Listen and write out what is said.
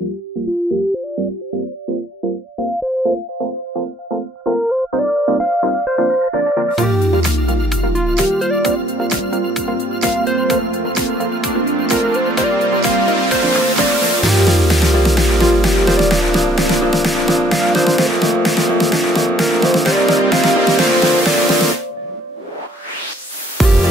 you